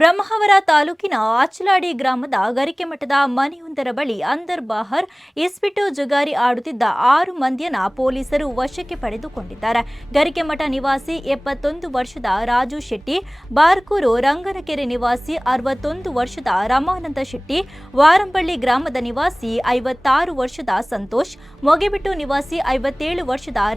ಬ್ರಹ್ಮಾವರ ತಾಲೂಕಿನ ಆಚಲಾಡಿ ಗ್ರಾಮದ ಗರಿಕೆಮಠದ ಮನೆಯೊಂದರ ಬಳಿ ಅಂದರ್ ಬಹರ್ ಇಸ್ಪಿಟು ಜುಗಾರಿ ಆಡುತ್ತಿದ್ದ ಆರು ಮಂದಿಯನ್ನ ಪೊಲೀಸರು ವಶಕ್ಕೆ ಪಡೆದುಕೊಂಡಿದ್ದಾರೆ. ಗರಿಕೆಮಠ ನಿವಾಸಿ ಎಪ್ಪತ್ತೊಂದು ವರ್ಷದ ರಾಜು ಶೆಟ್ಟಿ, ಬಾರ್ಕೂರು ರಂಗನಕೆರೆ ನಿವಾಸಿ ಅರವತ್ತೊಂದು ವರ್ಷದ ರಮಾನಂದ ಶೆಟ್ಟಿ, ವಾರಂಬಳ್ಳಿ ಗ್ರಾಮದ ನಿವಾಸಿ ಐವತ್ತಾರು ವರ್ಷದ ಸಂತೋಷ್, ಮೊಗೆಬಿಟ್ಟು ನಿವಾಸಿ ಐವತ್ತೇಳು ವರ್ಷದ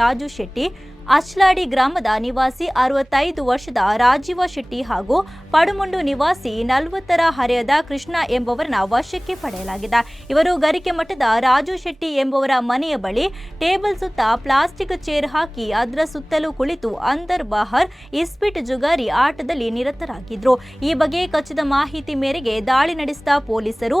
ರಾಜು ಶೆಟ್ಟಿ ಅಚ್ಲಾಡಿ ಗ್ರಾಮದ ನಿವಾಸಿ ಅರವತ್ತೈದು ವರ್ಷದ ರಾಜೀವ ಶೆಟ್ಟಿ ಹಾಗೂ ಪಡುಮುಂಡು ನಿವಾಸಿ ನಲವತ್ತರ ಹರೆಯದ ಕೃಷ್ಣ ಎಂಬುವರನ್ನ ವಶಕ್ಕೆ ಪಡೆಯಲಾಗಿದೆ. ಇವರು ಗರಿಕೆ ಮಠದ ರಾಜು ಶೆಟ್ಟಿ ಎಂಬುವರ ಮನೆಯ ಬಳಿ ಟೇಬಲ್ ಸುತ್ತ ಪ್ಲಾಸ್ಟಿಕ್ ಚೇರ್ ಹಾಕಿ ಅದರ ಸುತ್ತಲೂ ಕುಳಿತು ಅಂದರ್ ಬಹರ್ ಇಸ್ಪಿಟ್ ಜುಗಾರಿ ಆಟದಲ್ಲಿ ನಿರತರಾಗಿದ್ರು. ಈ ಬಗ್ಗೆ ಖಚಿತ ಮಾಹಿತಿ ಮೇರೆಗೆ ದಾಳಿ ನಡೆಸಿದ ಪೊಲೀಸರು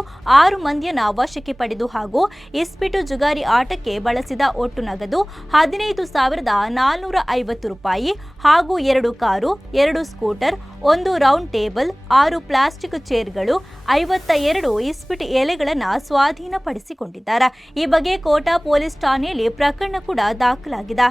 ಆರು ಮಂದಿಯನ್ನ ವಶಕ್ಕೆ ಪಡೆದು ಹಾಗೂ ಇಸ್ಪಿಟು ಜುಗಾರಿ ಆಟಕ್ಕೆ ಬಳಸಿದ ಒಟ್ಟು ನಗದು ಹದಿನೈದು ಸಾವಿರದ ನಾಲ್ನೂರ ಐವತ್ತು ರೂಪಾಯಿ ಹಾಗೂ ಎರಡು ಕಾರು, ಎರಡು ಸ್ಕೂಟರ್, ಒಂದು ರೌಂಡ್ ಟೇಬಲ್, ಆರು ಪ್ಲಾಸ್ಟಿಕ್ ಚೇರ್ಗಳು ಐವತ್ತ ಎರಡು ಇಸ್ಪಿಟ್ ಎಲೆಗಳನ್ನು ಸ್ವಾಧೀನಪಡಿಸಿಕೊಂಡಿದ್ದಾರೆ. ಈ ಬಗ್ಗೆ ಕೋಟಾ ಪೊಲೀಸ್ ಠಾಣೆಯಲ್ಲಿ ಪ್ರಕರಣ ಕೂಡ ದಾಖಲಾಗಿದೆ.